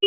สวัส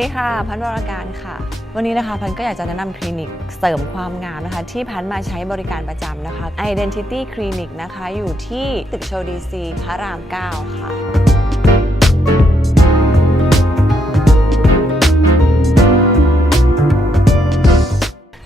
ดีค่ะ พันวรการค่ะ วันนี้นะคะ พันก็อยากจะแนะนำคลินิกเสริมความงามนะคะ ที่พันมาใช้บริการประจำนะคะ Identity Clinic นะคะ อยู่ที่ตึกโชว์ดีซีพระราม 9 ค่ะ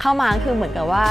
เข้ามาคือเหมือนกับว่า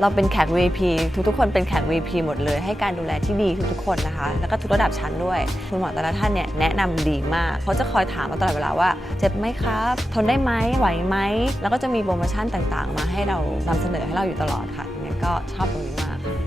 เราเป็นแขก VIP ทุกๆคนเป็นแขก VIP หมดเลย ให้การดูแลที่ดีทุกๆคนนะคะ แล้วก็ทุกระดับชั้นด้วย คุณหมอแต่ละท่านเนี่ยแนะนำดีมาก เขาจะคอยถามมาตลอดเวลาว่า เจ็บไหมครับ ทนได้ไหมไหวไหม แล้วก็จะมีโปรโมชั่นต่างๆ มาให้เรานำเสนอให้เราอยู่ตลอดค่ะเนี่ยก็ชอบตรงนี้มากค่ะ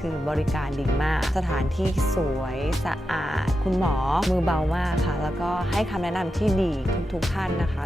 คือบริการดีมาก สถานที่สวยสะอาด คุณหมอมือเบามากค่ะ แล้วก็ให้คำแนะนำที่ดีทุกๆท่านนะคะ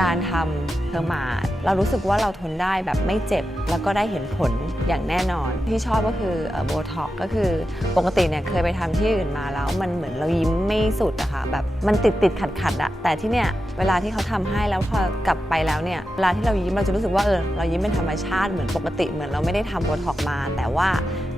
การทำเทอร์มาเรารู้สึกว่าเราทนได้แบบไม่เจ็บ แล้วก็ได้เห็นผล อย่างแน่นอน ที่ชอบก็คือโบท็อกก็คือปกติเนี่ยเคยไปทำที่อื่นมาแล้วมันเหมือนเรายิ้มไม่สุดอะค่ะแบบมันติดติดขัดขัดอะแต่ที่เนี่ยเวลาที่เขาทำให้แล้วพอกลับไปแล้วเนี่ยเวลาที่เรายิ้มเราจะรู้สึกว่าเออเรายิ้มเป็นธรรมชาติเหมือนปกติเหมือนเราไม่ได้ทำโบท็อกมา แต่ว่า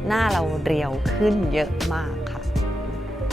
หน้าเราเรียวขึ้นเยอะมากค่ะ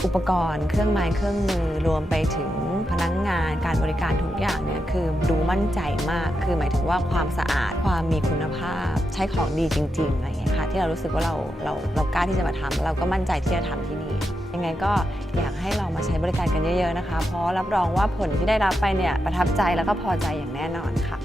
อุปกรณ์ เครื่องไม้เครื่องมือรวมไปถึงพนักงงานการบริการทุกอย่างเนี่ยคือดูมั่นใจมาก คือหมายถึงว่าความสะอาดความมีคุณภาพ ใช้ของดีจริงๆอะไรอย่างเงี้ยค่ะที่เรารู้สึกว่าเราเราเรากล้าที่จะมาทำเราก็มั่นใจที่จะทำที่นี่ยังไงก็อยากให้ลองมาใช้บริการกันเยอะ ๆนะคะ เพราะรับรองว่าผลที่ได้รับไปเนี่ยประทับใจแล้วก็พอใจอย่างแน่นอนค่ะ